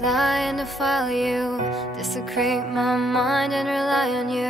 Trying to follow you, desecrate my mind and rely on you.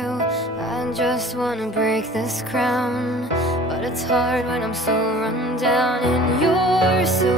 I just wanna break this crown, but it's hard when I'm so run down. And you're so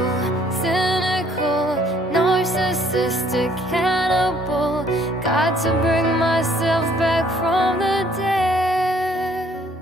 cynical, narcissistic, cannibal. Got to bring myself back from the dead.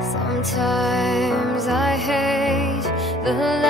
Sometimes I hate the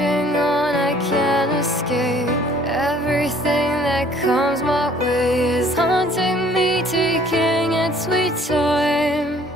On, I can't escape. Everything that comes my way is haunting me, taking its sweet time.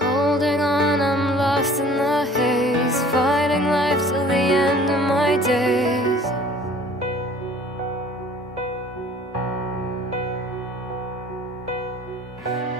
Holding on, I'm lost in the haze, fighting life till the end of my days.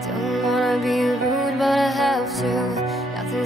Don't wanna be rude, but I have to.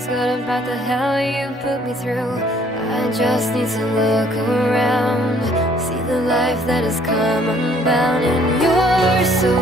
Nothing's good about the hell you put me through. I just need to look around, see the life that has come unbound. And you're so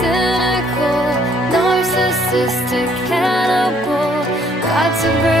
cynical, narcissistic, cannibal. Got to